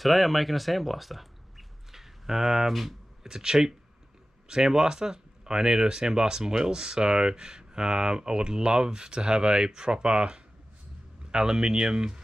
Today I'm making a sandblaster. Um, it's a cheap sandblaster. I need to sandblast some wheels, so um, I would love to have a proper aluminium,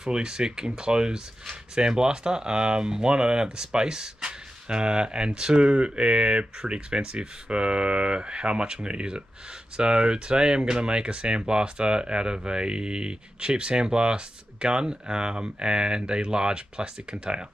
fully sick enclosed sandblaster. Um, one, I don't have the space, uh, and two, they're pretty expensive for how much I'm going to use it. So today I'm going to make a sandblaster out of a cheap sandblast gun um, and a large plastic container.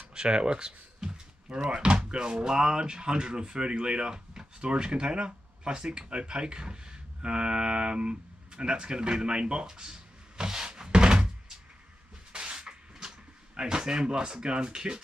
I'll show you how it works. All right, we've got a large 130 litre storage container, plastic, opaque, um, and that's going to be the main box. A sandblaster gun kit,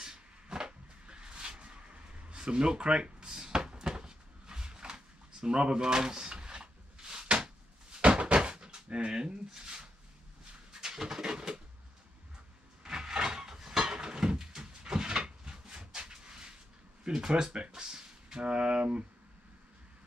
some milk crates, some rubber gloves, and perspex. Um,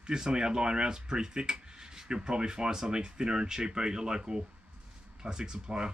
this is something I'd lying around, it's pretty thick. You'll probably find something thinner and cheaper at your local plastic supplier.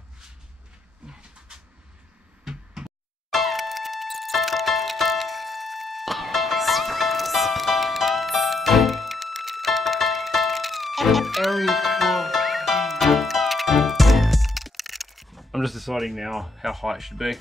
I'm just deciding now how high it should be.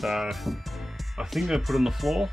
So I think I put it on the floor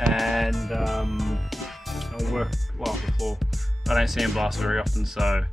and um, I'll work well off the floor. I don't sandblast very often, so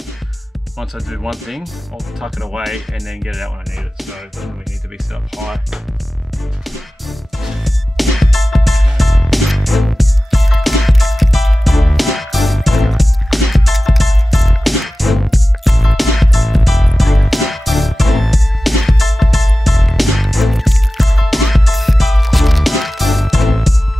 once I do one thing, I'll tuck it away and then get it out when I need it. So it doesn't really need to be set up high.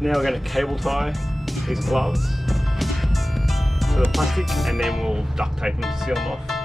Now we're going to cable tie these gloves to the plastic and then we'll duct tape them to seal them off.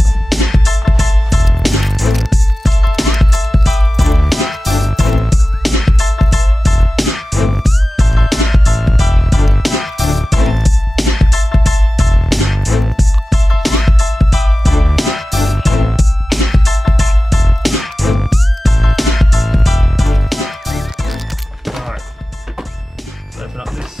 Let's open up this.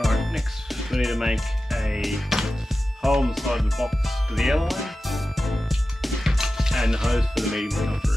Alright, next we need to make a hole in the side of the box for the airline and the hose for the medium to.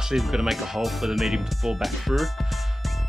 Lastly, we're going to make a hole for the medium to fall back through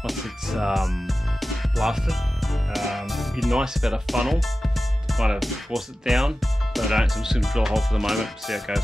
once it's um, blasted. Um, it'd be nice had a funnel to kind of force it down, but I don't, so I'm just going to drill a hole for the moment, see how it goes.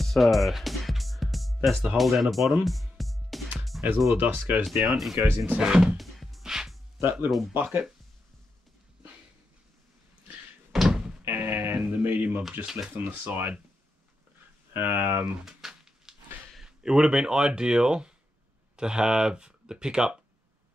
So that's the hole down the bottom. As all the dust goes down, it goes into that little bucket. And I've just left on the side. Um, it would have been ideal to have the pickup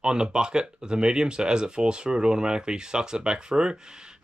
on the bucket of the medium so as it falls through it automatically sucks it back through.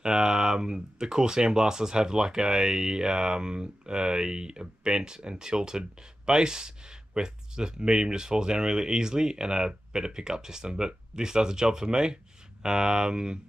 Um, the cool sandblasters have like a, um, a, a bent and tilted base where the medium just falls down really easily and a better pickup system but this does the job for me. Um,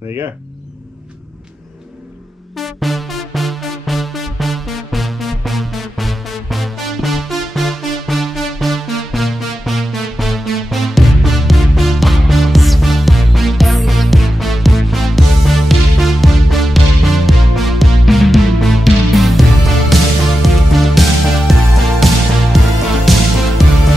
there you go